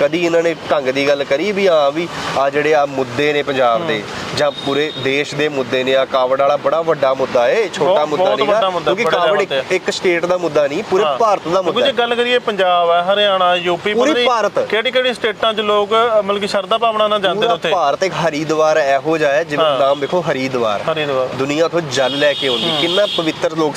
ਕਦੀ ਇਹਨਾਂ ਨੇ ਢੰਗ ਦੀ ਗੱਲ ਕਰੀ ਵੀ ਹਾਂ ਵੀ ਆ ਜਿਹੜੇ ਆ ਮੁੱਦੇ ਨੇ ਪੰਜਾਬ ਦੇ ਜਾਂ ਪੂਰੇ ਦੇਸ਼ ਦੇ ਮੁੱਦੇ ਨੇ ਆ ਕਾਵੜ ਵਾਲਾ ਬੜਾ ਵੱਡਾ ਮੁੱਦਾ ਏ ਛੋਟਾ ਮੁੱਦਾ ਨਹੀਂ ਕਿਉਂਕਿ ਕਾਵੜ। ਇੱਕ- ਸਟੇਟ ਦਾ ਮੁੱਦਾ ਨਹੀਂ ਪੂਰੇ। ਭਾਰਤ ਦਾ ਮੁੱਦਾ ਜੇ। ਗੱਲ ਕਰੀਏ ਪੰਜਾਬ ਹੈ ਹਰਿਆਣਾ ਯੂਪੀ ਪੂਰੀ ਭਾਰਤ। ਕਿਹੜੀ ਕਿਹੜੀ ਸਟੇਟਾਂ 'ਚ ਲੋਕ ਮਤਲਬ ਕਿ ਸ਼ਰਧਾ ਭਾਵਨਾ ਨਾਲ ਜਾਂਦੇ ਨੇ ਉੱਥੇ ਭਾਰਤ ਇੱਕ ਹਰੀਦਵਾਰ ਇਹੋ ਜਿਹਾ ਹੈ ਜਿਵੇਂ। ਨਾਮ ਵੇਖੋ ਹਰੀਦਵਾਰ ਹਰਿਦੁਆਰ ਦੁਨੀਆ ਤੋਂ ਜਲ ਲੈ ਕੇ ਆਉਂਦੀ। ਕਿੰਨਾ ਪਵਿੱਤਰ ਲੋਕ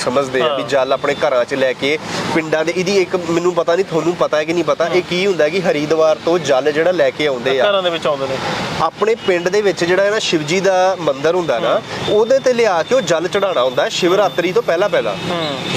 ਸਮਝਦੇ ਆ ਵੀ। ਜਲ ਆਪਣੇ ਘਰਾਂ 'ਚ ਲੈ ਕੇ ਪਿੰਡਾਂ ਦੇ ਇਹਦੀ ਇੱਕ ਮੈਨੂੰ ਪਤਾ ਨਹੀਂ ਤੁਹਾਨੂੰ ਪਤਾ ਹੈ ਕਿ ਨਹੀਂ ਪਤਾ ਇਹ ਕੀ ਹੁੰਦਾ ਕਿ ਹਰੀਦਵਾਰ ਤੋਂ ਜਲ ਜਿਹੜਾ ਲੈ ਕੇ ਆਉਂਦੇ ਆ। ਘਰਾਂ ਦੇ ਵਿੱਚ ਆਉਂਦੇ ਨੇ। ਆਪਣੇ ਪਿੰਡ ਦੇ ਵਿੱਚ ਜਿਹੜਾ ਹੈ ਨਾ ਸ਼ਿਵਜੀ ਦਾ ਮੰਦਿਰ ਹੁੰਦਾ ਨਾ ਉਹਦੇ ਤੇ ਲਿਆ ਕੇ ਉਹ ਜਲ ਚੜਾਉਣਾ ਹੁੰਦਾ ਹੈ ਸ਼ਿਵਰਾਤਰੀ ਤੋਂ ਪਹਿਲਾਂ ਪਹਿਲਾਂ।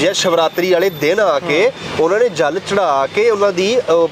ਜਾਂ ਸ਼ਿਵਰਾਤਰੀ ਵਾਲੇ ਦਿਨ ਆ ਕੇ ਉਹਨਾਂ ਨੇ ਜਲ ਚੜਾ ਕੇ ਉਹਨਾਂ ਦੀ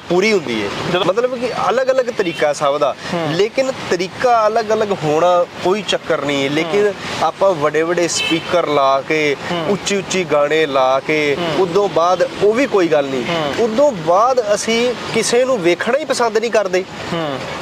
ਪੂਰੀ ਹੁੰਦੀ ਹੈ ਮਤਲਬ ਕਿ ਅਲੱਗ-ਅਲੱਗ ਤਰੀਕਾ ਸਭ ਦਾ। ਲੇਕਿਨ ਤਰੀਕਾ ਅਲੱਗ-ਅਲੱਗ ਹੋਣਾ ਕੋਈ ਚੱਕਰ ਨਹੀਂ ਹੈ ਲੇਕਿਨ ਆਪਾਂ ਵੱਡੇ-ਵੱਡੇ ਸਪੀਕਰ ਲਾ ਕੇ ਉੱਚੀ-ਉੱਚੀ ਗਾਣੇ ਲਾ ਕੇ ਉਦੋਂ ਬਾਅਦ ਉਹ ਵੀ ਕੋਈ ਗੱਲ ਨਹੀਂ। ਉਦੋਂ ਬਾਅਦ ਅਸੀਂ ਕਿਸੇ ਨੂੰ ਵੇਖਣਾ ਹੀ ਪਸੰਦ ਨਹੀਂ ਕਰਦੇ।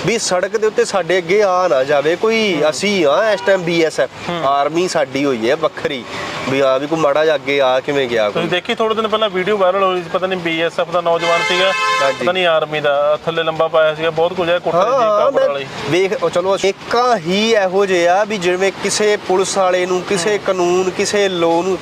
ਵੀ ਸੜਕ ਦੇ ਉੱਤੇ ਸਾਡੇ ਅੱਗੇ ਆ ਨਾ ਜਾਵੇ ਕੋਈ ਅਸੀਂ ਆ ਇਸ ਟਾਈਮ ਬੀਐਸਐਫ ਆਰਮੀ ਸਾਡੀ ਹੋਈ ਹੈ ਵੱਖਰੀ। ਵੀ ਆ ਵੀ ਕੋਈ ਮਾੜਾ ਜਿਹਾ ਅੱਗੇ ਆ ਕਿਵੇਂ ਗਿਆ ਕੋਈ? ਤੁਸੀਂ ਦੇਖੀ ਥੋੜੇ ਦਿਨ ਪਹਿਲਾਂ ਵੀਡੀਓ ਵਾਇਰਲ ਹੋਈ ਸੀ ਪਤਾ ਨਹੀਂ ਬੀਐਸਐਫ ਦਾ ਨੌਜਵਾਨ ਸੀਗਾ। ਪਤਾ ਨਹੀਂ ਆਰਮੀ ਦਾ ਥੱਲੇ ਲੰਬਾ ਪਾਇਆ ਸੀਗਾ ਬਹੁਤ ਕੁਝ ਹੈ ਕੁੱਟਾ ਹਾਂ ਕਾਪੜ ਵਾਲੀ। ਵੇਖ ਉਹ ਚਲੋ ਇੱਕਾ ਹੀ ਇਹੋ ਜਿਹਾ ਵੀ ਜਿਵੇਂ ਕਿਸੇ ਪੁਲਿਸ ਵਾਲੇ ਨੂੰ ਕਿਸੇ ਕਾਨੂੰਨ ਕਿਸੇ ਲੋ ਨੂੰ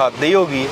ਹੱਦ ਹੀ ਹੋ ਗਈ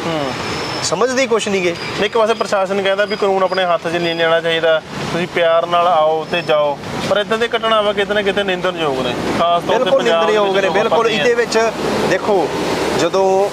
ਸਮਝਦੇ ਕੁਛ ਨਹੀਂ ਗਏ ਇੱਕ ਪਾਸੇ ਪ੍ਰਸ਼ਾਸਨ ਕਹਿੰਦਾ ਵੀ ਕਾਨੂੰਨ ਆਪਣੇ ਹੱਥ 'ਚ ਨਹੀਂ ਲੈਣਾ ਚਾਹੀਦਾ ਤੁਸੀਂ ਪਿਆਰ ਨਾਲ ਆਓ ਤੇ ਜਾਓ। ਪਰ ਇਦਾਂ ਦੇ ਘਟਨਾਵਾਂ ਕਿਤੇ ਨਾ ਕਿਤੇ ਨਿੰਦਣਯੋਗ ਨੇ ਖਾਸ ਤੌਰ ਤੇ ਬਿਲਕੁਲ ਪੰਜਾਬ ਨਿੰਦਣਯੋਗ ਨੇ ਬਿਲਕੁਲ। ਇਹਦੇ ਵਿੱਚ ਦੇਖੋ ਜਦੋਂ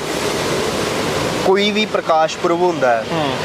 ਕੋਈ ਵੀ ਪ੍ਰਕਾਸ਼ ਪੁਰਬ ਹੁੰਦਾ ਹੈ।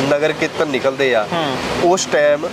ਨਗਰ ਕੀਰਤਨ ਨਿਕਲਦੇ ਆ। ਉਸ ਟਾਈਮ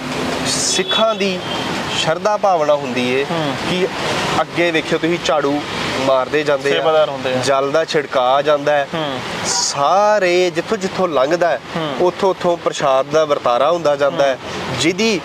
ਸਿੱਖਾਂ ਦੀ ਸ਼ਰਧਾ ਭਾਵਨਾ ਹੁੰਦੀ ਏ। ਕਿ ਅੱਗੇ ਵੇਖਿਓ ਤੁਸੀਂ ਝਾੜੂ ਮਾਰਦੇ ਜਾਂਦੇ ਆ। ਜਲ ਦਾ ਛਿੜਕਾ ਜਾਂਦਾ ਹੈ ਸਾਰੇ ਜਿੱਥੋਂ ਜਿੱਥੋਂ ਲੰਘਦਾ ਹੂੰ। ਉੱਥੋਂ ਉੱਥੋਂ ਪ੍ਰਸ਼ਾਦ ਦਾ ਵਰਤਾਰਾ ਹੁੰਦਾ ਜਾਂਦਾ ਹੈ ਜਿਹਦੀ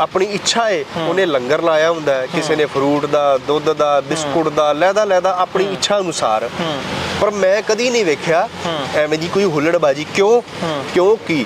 ਆਪਣੀ ਇੱਛਾ ਏ, ਉਹਨੇ ਲੰਗਰ ਲਾਇਆ ਹੁੰਦਾ ਕਿਸੇ ਨੇ ਫਰੂਟ ਦਾ, ਦੁੱਧ ਦਾ, ਬਿਸਕੁਟ ਦਾ, ਲੈਦਾ ਲੈਦਾ ਆਪਣੀ ਇੱਛਾ ਅਨੁਸਾਰ। ਪਰ ਮੈਂ ਕਦੀ ਨਹੀਂ ਵੇਖਿਆ ਐਵੇਂ ਦੀ ਕੋਈ ਹੁੱਲੜਬਾਜੀ। ਕਿਉਂ? ਕਿਉਂਕਿ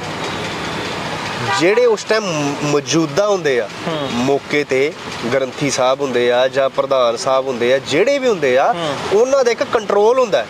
ਜਿਹੜੇ ਉਸ ਟਾਈਮ ਮੌਜੂਦਾ ਹੁੰਦੇ ਆ, ਮੌਕੇ ਤੇ ਗ੍ਰੰਥੀ ਸਾਹਿਬ ਹੁੰਦੇ ਆ ਜਾਂ ਪ੍ਰਧਾਨ ਸਾਹਿਬ ਹੁੰਦੇ ਆ, ਜਿਹੜੇ ਵੀ ਹੁੰਦੇ ਆ, ਉਹਨਾਂ ਦਾ ਇੱਕ ਕੰਟਰੋਲ ਹੁੰਦਾ ਹੈ।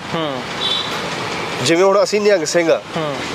ਜਿਵੇਂ ਹੁਣ ਅਸੀਂ ਨਿਹੰਗ ਸਿੰਘ ਆ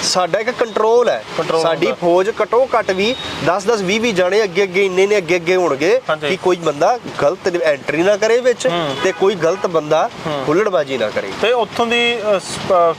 ਸਾਡਾ ਇੱਕ ਕੰਟਰੋਲ ਹੈ। ਸਾਡੀ। ਫੌਜ ਘਟੋ ਘਟ ਵੀ 10 10 20 20 ਜਾਣੇ ਅੱਗੇ ਅੱਗੇ ਇੰਨੇ ਨੇ ਅੱਗੇ ਅੱਗੇ ਹੋਣਗੇ। ਕਿ ਕੋਈ ਬੰਦਾ ਗਲਤ ਐਂਟਰੀ ਨਾ ਕਰੇ ਵਿੱਚ ਤੇ ਕੋਈ ਗਲਤ ਬੰਦਾ ਹੁੱਲੜਬਾਜੀ ਨਾ ਕਰੇ। ਤੇ ਉੱਥੋਂ ਦੀ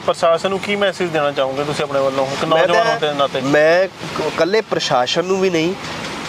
ਪ੍ਰਸ਼ਾਸਨ ਨੂੰ ਕੀ ਮੈਸੇਜ ਦੇਣਾ ਚਾਹੋਗੇ ਤੁਸੀਂ ਆਪਣੇ ਵੱਲੋਂ? ਮੈਂ ਨੌਜਵਾਨ ਦੇ ਨਾਤੇ। ਮੈਂ ਕ- ਇਕੱਲੇ ਪ੍ਰਸ਼ਾਸਨ ਨੂੰ ਵੀ ਨਹੀਂ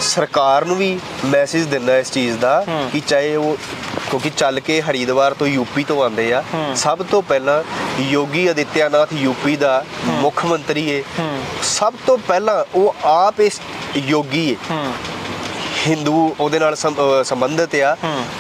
ਸਰਕਾਰ ਨੂੰ ਵੀ ਮੈਸੇਜ ਦਿੰਦਾ ਇਸ ਚੀਜ਼ ਦਾ ਕਿ ਚਾਹੇ ਉਹ ਕਿਉਂਕਿ ਚੱਲ ਕੇ ਹਰੀਦਵਾਰ ਤੋਂ ਯੂਪੀ ਤੋਂ ਆਉਂਦੇ ਆ। ਸਭ ਤੋਂ ਪਹਿਲਾਂ ਯੋਗੀ ਆਦਿੱਤਿਆਨਾਥ ਯੂਪੀ ਦਾ ਮੁੱਖ ਮੰਤਰੀ ਹੈ। ਸਭ ਤੋਂ ਪਹਿਲਾਂ ਉਹ ਆਪ ਇਸ ਯੋਗੀ ਹੂੰ। ਹਿੰਦੂ ਉਹਦੇ ਨਾਲ ਸੰਬੰਧਿਤ ਆ।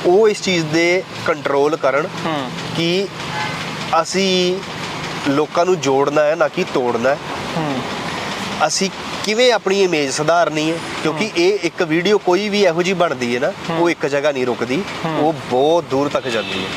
ਉਹ ਇਸ ਚੀਜ਼ ਦੇ ਕੰਟਰੋਲ ਕਰਨ ਕਿ ਅਸੀਂ ਲੋਕਾਂ ਨੂੰ ਜੋੜਨਾ ਹੈ ਨਾ ਕਿ ਤੋੜਨਾ ਹੂੰ। ਅਸੀਂ ਕਿਵੇਂ ਆਪਣੀ ਇਮੇਜ ਸੁਧਾਰਨੀ ਹੈ? ਕਿਉਂਕਿ ਇਹ ਇੱਕ ਵੀਡੀਓ ਕੋਈ ਵੀ ਇਹੋ ਜੀ ਬਣਦੀ ਹੈ ਨਾ ਉਹ ਇੱਕ ਜਗ੍ਹਾ ਨਹੀਂ ਰੁਕਦੀ ਉਹ ਬਹੁਤ ਦੂਰ ਤੱਕ ਜਾਂਦੀ ਹੈ।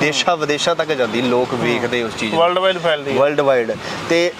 ਦੇਸ਼ਾਂ ਵਿਦੇਸ਼ਾਂ ਤੱਕ ਜਾਂਦੀ ਲੋਕ ਵੇਖਦੇ ਉਸ ਚੀਜ਼ ਵਰਲਡ ਵਾਈਡ ਫੈਲਦੀ ਹੈ। ਵਰਲਡ ਵਾਈਡ ਤੇ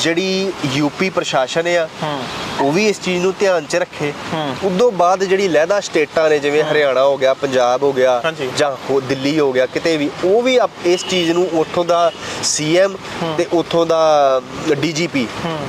ਜਿਹੜੀ ਯੂਪੀ ਪ੍ਰਸ਼ਾਸਨ ਆ ਉਹ ਵੀ ਇਸ ਚੀਜ਼ ਨੂੰ ਧਿਆਨ 'ਚ ਰੱਖੇ। ਉਦੋਂ ਬਾਅਦ ਜਿਹੜੀ ਲਹਿਦਾ ਸਟੇਟਾਂ ਨੇ ਜਿਵੇਂ ਹਰਿਆਣਾ ਹੋ ਗਿਆ ਪੰਜਾਬ ਹੋ ਗਿਆ। ਜਾਂ ਹੋ- ਦਿੱਲੀ ਹੋ ਗਿਆ ਕਿਤੇ ਵੀ ਉਹ ਵੀ ਇਸ ਚੀਜ਼ ਨੂੰ ਉੱਥੋਂ ਦਾ ਸੀਐਮ ਤੇ ਉੱਥੋਂ ਦਾ ਡੀਜੀਪੀ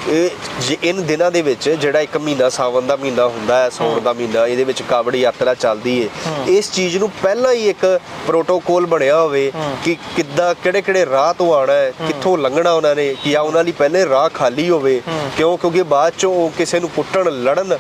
ਇਹ ਜੇ ਇਨ ਦਿਨਾਂ ਦੇ ਵਿੱਚ ਜਿਹੜਾ ਇੱਕ ਮਹੀਨਾ ਸਾਵਨ ਦਾ ਮਹੀਨਾ ਹੁੰਦਾ ਹੈ ਸੌਣ ਦਾ ਮਹੀਨਾ ਇਹਦੇ ਵਿੱਚ ਕਾਵੜ ਯਾਤਰਾ ਚੱਲਦੀ ਹੈ। ਇਸ ਚੀਜ਼ ਨੂੰ ਪਹਿਲਾਂ ਹੀ ਇੱਕ ਪ੍ਰੋਟੋਕੋਲ ਬਣਿਆ ਹੋਵੇ ਕਿ ਕਿੱਦਾਂ ਕਿਹੜੇ ਕਿਹੜੇ ਰਾਹ ਤੋਂ ਆਣਾ ਹੈ। ਕਿੱਥੋਂ ਲੰਘਣਾ ਉਹਨਾਂ ਨੇ ਕਿ ਆ ਉਹਨਾਂ ਲਈ ਪਹਿਲੇ ਰਾਹ ਖਾਲੀ ਹੋਵੇ ਕਿਉਂ? ਕਿਉਂਕਿ ਬਾਅਦ ਚ ਉਹ ਕਿਸੇ ਨੂੰ ਕੁੱਟਣ ਲੜਨ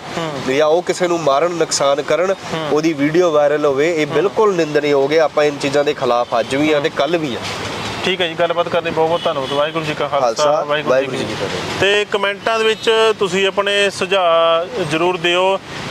ਜਾਂ ਉਹ ਕਿਸੇ ਨੂੰ ਮਾਰਨ ਨੁਕਸਾਨ ਕਰਨ ਉਹਦੀ ਵੀਡੀਓ ਵਾਇਰਲ ਹੋਵੇ ਇਹ ਬਿਲਕੁਲ ਨਿੰਦਣਯੋਗ ਹੈ। ਆਪਾਂ ਇਨ ਚੀਜ਼ਾਂ ਦੇ ਖਿਲਾਫ ਅੱਜ ਵੀ ਆ ਤੇ ਕੱਲ ਵੀ ਆ ਠੀਕ ਹੈ ਜੀ ਗੱਲਬਾਤ ਕਰਨ ਲਈ ਬਹੁਤ ਬਹੁਤ ਧੰਨਵਾਦ ਵਾਹਿਗੁਰੂ ਜੀ ਕਾ ਖਾਲਸਾ ਵਾਹਿਗੁਰੂ ਜੀ ਕੀ ਫਤਿਹ ਤੇ ਕਮੈਂਟਾਂ ਦੇ ਵਿੱਚ ਤੁਸੀਂ ਆਪਣੇ ਸੁਝਾਅ ਜ਼ਰੂਰ ਦਿਓ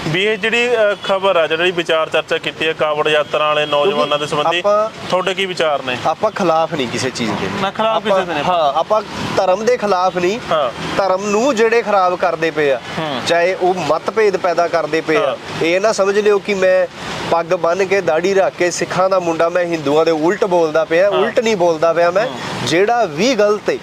ਵੀ ਇਹ ਜਿਹੜੀ ਖਬਰ ਆ ਜਿਹੜੀ ਵਿਚਾਰ ਚਰਚਾ ਕੀਤੀ ਹੈ ਕਾਵੜ ਯਾਤਰਾ ਵਾਲੇ ਨੌਜਵਾਨਾਂ ਦੇ ਸੰਬੰਧੀ ਆਪਾਂ- ਤੁਹਾਡੇ ਕੀ ਵਿਚਾਰ ਨੇ ਆਪਾਂ ਖਿਲਾਫ ਨਹੀਂ ਕਿਸੇ ਚੀਜ਼ ਦੇ ਨਾ ਖਿਲਾਫ ਕਿਸੇ ਦੇ ਨਹੀਂ। ਹਾਂ ਆਪਾਂ ਧਰਮ ਦੇ ਖਿਲਾਫ ਨਹੀਂ ਹਾਂ। ਧਰਮ ਨੂੰ ਜਿਹੜੇ ਖਰਾਬ ਕਰਦੇ ਪਏ ਆ। ਚਾਹੇ ਉਹ ਮਤਭੇਦ ਪੈਦਾ ਕਰਦੇ ਪਏ ਆ। ਇਹ ਨਾ ਸਮਝ ਲਿਓ ਕਿ ਮੈਂ ਪੱਗ ਬੰਨ ਕੇ ਦਾੜੀ ਰੱਖ ਕੇ ਸਿੱਖਾਂ ਦਾ ਮੁੰਡਾ ਮੈਂ ਹਿੰਦੂਆਂ ਦੇ ਉਲਟ ਬੋਲਦਾ ਪਿਆ ਉਲਟ ਨਹੀਂ ਬੋਲਦਾ ਪਿਆ ਮੈਂ ਜਿਹੜਾ ਵੀ ਗਲਤ ਹੈ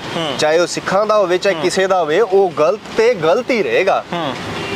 ਚਾਹੇ ਉਹ ਸਿੱਖਾਂ ਦਾ ਹੋਵੇ ਚਾਹੇ ਕਿਸੇ ਦਾ ਹੋਵੇ ਉਹ ਗਲਤ ਤੇ ਗਲਤ ਹੀ ਰਹੇਗਾ।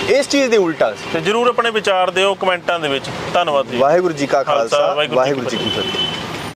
ਇਸ ਚੀਜ਼ ਦੇ ਉਲਟਾ। ਤੇ ਜ਼ਰੂਰ ਆਪਣੇ ਵਿਚਾਰ ਦਿਓ ਕਮੈਂਟਾਂ ਦੇ ਵਿੱਚ। ਧੰਨਵਾਦ ਜੀ। ਵਾਹਿਗੁਰੂ ਜੀ ਕਾ ਖਾਲਸਾ, ਵਾਹਿਗੁਰੂ ਜੀ ਕੀ ਫਤਿਹ।